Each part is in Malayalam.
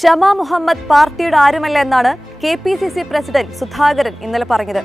ഷമ മുഹമ്മദ് പാർട്ടിയുടെ ആരുമല്ല എന്നാണ് K P C C president Sudhakaran ഇന്നലെ പറഞ്ഞത്.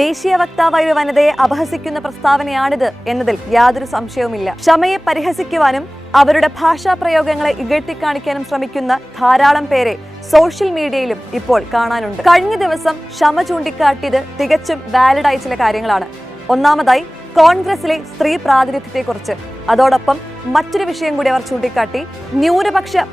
ദേശീയ വക്താവായ ഒരു വനിതയെ അപഹസിക്കുന്ന പ്രസ്താവനയാണിത് എന്നതിൽ യാതൊരു സംശയവുമില്ല. ക്ഷമയെ പരിഹസിക്കുവാനും അവരുടെ ഭാഷാ പ്രയോഗങ്ങളെ ഇകഴ്ത്തിക്കാണിക്കാനും ശ്രമിക്കുന്ന ധാരാളം പേരെ സോഷ്യൽ മീഡിയയിലും ഇപ്പോൾ കാണാനുണ്ട്. കഴിഞ്ഞ ദിവസം ക്ഷമ ചൂണ്ടിക്കാട്ടിയത് തികച്ചും വാലിഡായ ചില കാര്യങ്ങളാണ്. ഒന്നാമതായി കോൺഗ്രസിലെ സ്ത്രീ പ്രാതിനിധ്യത്തെക്കുറിച്ച്. അതോടൊപ്പം മറ്റൊരു വിഷയം കൂടി അവർ ചൂണ്ടിക്കാട്ടി ന്യൂനപക്ഷ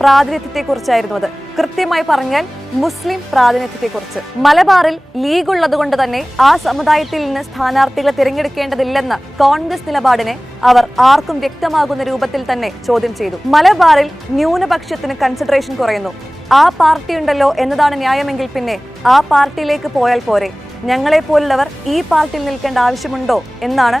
പ്രാതിനിധ്യത്തെക്കുറിച്ചായിരുന്നു അത്. കൃത്യമായി പറഞ്ഞാൽ മുസ്ലിം പ്രാതിനിധ്യത്തെക്കുറിച്ച്. മലബാറിൽ ലീഗ് ഉള്ളതുകൊണ്ട് തന്നെ ആ സമുദായത്തിൽ നിന്ന് സ്ഥാനാർത്ഥികളെ തിരഞ്ഞെടുക്കേണ്ടതില്ലെന്ന കോൺഗ്രസ് നിലപാടിനെ അവർ ആർക്കും വ്യക്തമാകുന്ന രൂപത്തിൽ തന്നെ ചോദ്യം ചെയ്തു. മലബാറിൽ ന്യൂനപക്ഷത്തിന് കൺസിഡറേഷൻ കുറയുന്നു. ആ പാർട്ടി ഉണ്ടല്ലോ എന്നതാണ് ന്യായമെങ്കിൽ പിന്നെ ആ പാർട്ടിയിലേക്ക് പോയാൽ പോരെ. ഞങ്ങളെ പോലുള്ളവർ ഈ പാർട്ടിയിൽ നിൽക്കേണ്ട ആവശ്യമുണ്ടോ എന്നാണ്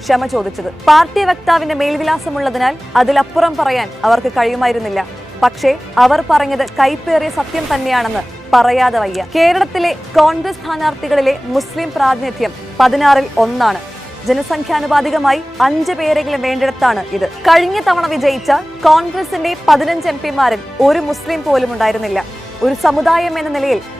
ക്ഷമ ചോദിച്ചത്. പാർട്ടി വക്താവിന്റെ മേൽവിലാസമുള്ളതിനാൽ അതിലപ്പുറം പറയാൻ അവർക്ക് കഴിയുമായിരുന്നില്ല. പക്ഷേ അവർ പറഞ്ഞത് കൈപ്പേറിയ സത്യം തന്നെയാണെന്ന് പറയാതെ വയ്യ. കേരളത്തിലെ കോൺഗ്രസ് സ്ഥാനാർത്ഥികളിലെ മുസ്ലിം പ്രാതിനിധ്യം പതിനാറിൽ ഒന്നാണ്. ജനസംഖ്യാനുപാതികമായി അഞ്ച് പേരെങ്കിലും വേണ്ടിടത്താണ് ഇത്. കഴിഞ്ഞ തവണ വിജയിച്ച കോൺഗ്രസിന്റെ പതിനഞ്ച് എം പിമാരിൽ ഒരു മുസ്ലിം പോലും ഉണ്ടായിരുന്നില്ല. ഒരു സമുദായം എന്ന നിലയിൽ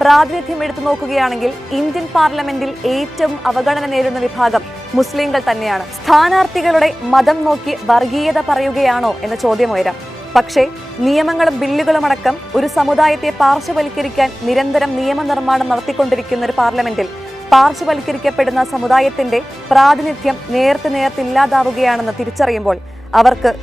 പ്രാതിനിധ്യം എടുത്തു നോക്കുകയാണെങ്കിൽ ഇന്ത്യൻ പാർലമെന്റിൽ ഏറ്റവും അവഗണന നേരിടുന്ന വിഭാഗം മുസ്ലിങ്ങൾ തന്നെയാണ്. സ്ഥാനാർത്ഥികളുടെ മതം നോക്കി വർഗീയത പറയുകയാണോ എന്ന ചോദ്യം ഉയരാം. പക്ഷേ നിയമങ്ങളും ബില്ലുകളും അടക്കം ഒരു സമുദായത്തെ പാർശ്വവൽക്കരിക്കാൻ നിരന്തരം നിയമനിർമ്മാണം നടത്തിക്കൊണ്ടിരിക്കുന്ന ഒരു പാർലമെന്റിൽ പാർശ്വവൽക്കരിക്കപ്പെടുന്ന സമുദായത്തിന്റെ പ്രാതിനിധ്യം നേർത്ത് നേർത്തില്ലാതാവുകയാണെന്ന് തിരിച്ചറിയുമ്പോൾ അവർക്ക്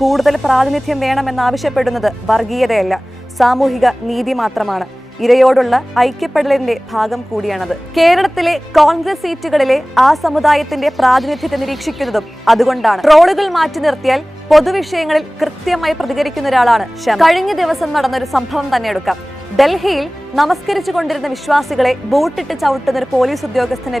കൂടുതൽ പ്രാതിനിധ്യം വേണമെന്നാവശ്യപ്പെടുന്നത് വർഗീയതയല്ല. സാമൂഹിക നീതി മാത്രമാണ്. ഇരയോടുള്ള ഐക്യപ്പെടലിന്റെ ഭാഗം കൂടിയാണത്. കേരളത്തിലെ കോൺഗ്രസ് സീറ്റുകളിലെ ആ സമുദായത്തിന്റെ പ്രാതിനിധ്യത്തെ നിരീക്ഷിക്കുന്നതും അതുകൊണ്ടാണ്. ട്രോളുകൾ മാറ്റി നിർത്തിയാൽ പൊതുവിഷയങ്ങളിൽ കൃത്യമായി പ്രതികരിക്കുന്ന ഒരാളാണ് കഴിഞ്ഞ ദിവസം നടന്ന ഒരു സംഭവം തന്നെ എടുക്കാം. ഡൽഹിയിൽ നമസ്കരിച്ചു കൊണ്ടിരുന്ന വിശ്വാസികളെ ബൂട്ടിട്ട് ചവിട്ടുന്ന ഒരു പോലീസ് ഉദ്യോഗസ്ഥന്റെ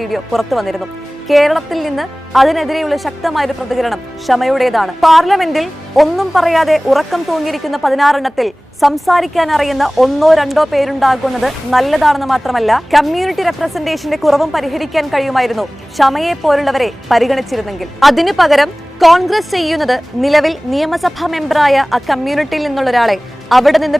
വീഡിയോ പുറത്തു വന്നിരുന്നു. കേരളത്തിൽ നിന്ന് അതിനെതിരെയുള്ള ശക്തമായ ഒരു പ്രതികരണം ക്ഷമയുടേതാണ്. പാർലമെന്റിൽ ഒന്നും പറയാതെ ഉറക്കം തൂങ്ങിയിരിക്കുന്ന പതിനാറെണ്ണത്തിൽ സംസാരിക്കാൻ അറിയുന്ന ഒന്നോ രണ്ടോ പേരുണ്ടാകുന്നത് നല്ലതാണെന്ന് മാത്രമല്ല കമ്മ്യൂണിറ്റി റെപ്രസെന്റേഷന്റെ കുറവും പരിഹരിക്കാൻ കഴിയുമായിരുന്നു ക്ഷമയെ പോലുള്ളവരെ പരിഗണിച്ചിരുന്നെങ്കിൽ. അതിനു പകരം കോൺഗ്രസ് ചെയ്യുന്നത് നിലവിൽ നിയമസഭാ മെമ്പറായ ആ കമ്മ്യൂണിറ്റിയിൽ നിന്നുള്ള ഒരാളെ അവിടെ നിന്ന്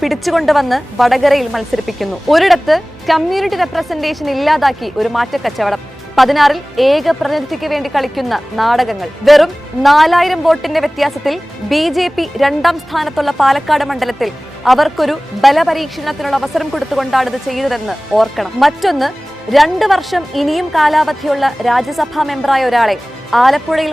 പിടിച്ചുകൊണ്ടുവന്ന് വടകരയിൽ മത്സരിപ്പിക്കുന്നു. ഒരിടത്ത് കമ്മ്യൂണിറ്റി റെപ്രസെന്റേഷൻ ഇല്ലാതാക്കി ഒരു മാറ്റക്കച്ചവടം. പതിനാറിൽ ഏക പ്രതിനിധിക്ക് വേണ്ടി കളിക്കുന്ന നാടകങ്ങൾ. വെറും നാലായിരം വോട്ടിന്റെ വ്യത്യാസത്തിൽ ബി ജെ പി രണ്ടാം സ്ഥാനത്തുള്ള പാലക്കാട് മണ്ഡലത്തിൽ അവർക്കൊരു ബലപരീക്ഷണത്തിനുള്ള അവസരം കൊടുത്തുകൊണ്ടാണ് ഇത് ചെയ്തതെന്ന് ഓർക്കണം. മറ്റൊന്ന് രണ്ട് വർഷം ഇനിയും കാലാവധിയുള്ള രാജ്യസഭാ മെമ്പറായ ഒരാളെ ആലപ്പുഴയിൽ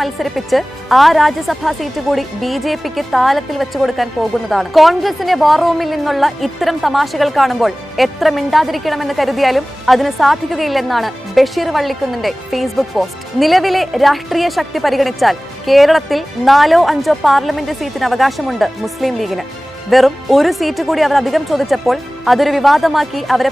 മത്സരിപ്പിച്ച് ആ രാജ്യസഭാ സീറ്റ് കൂടി ബി ജെ പിക്ക് താലത്തിൽ വെച്ചു കൊടുക്കാൻ പോകുന്നതാണ്. കോൺഗ്രസിന്റെ വാർ റൂമിൽ നിന്നുള്ള ഇത്തരം തമാശകൾ കാണുമ്പോൾ എത്ര മിണ്ടാതിരിക്കണമെന്ന് കരുതിയാലും അതിന് സാധിക്കുകയില്ലെന്നാണ് ബഷീർ വള്ളിക്കുന്നിന്റെ ഫേസ്ബുക്ക് പോസ്റ്റ്. നിലവിലെ രാഷ്ട്രീയ ശക്തി പരിഗണിച്ചാൽ കേരളത്തിൽ നാലോ അഞ്ചോ പാർലമെന്റ് സീറ്റിന് അവകാശമുണ്ട് മുസ്ലിം ലീഗിന്. വെറും ഒരു സീറ്റ് കൂടി അവർ അധികം ചോദിച്ചപ്പോൾ അതൊരു വിവാദമാക്കി അവരെ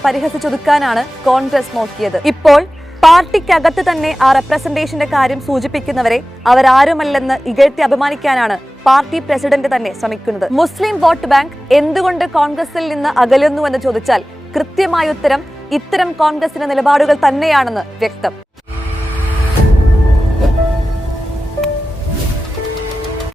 പരിഹസിച്ചൊതുക്കാനാണ് കോൺഗ്രസ് നോക്കിയത്. ഇപ്പോൾ പാർട്ടിക്കകത്ത് തന്നെ ആ റെപ്രസെന്റേഷന്റെ കാര്യം സൂചിപ്പിക്കുന്നവരെ അവരാരുമല്ലെന്ന് ഇകഴ്ത്തി അപമാനിക്കാനാണ് പാർട്ടി പ്രസിഡന്റ് തന്നെ ശ്രമിക്കുന്നത്. മുസ്ലിം വോട്ട് ബാങ്ക് എന്തുകൊണ്ട് കോൺഗ്രസിൽ നിന്ന് അകലുന്നു എന്ന് ചോദിച്ചാൽ കൃത്യമായ ഉത്തരം ഇത്തരം കോൺഗ്രസിന്റെ നിലപാടുകൾ തന്നെയാണെന്ന് വ്യക്തം.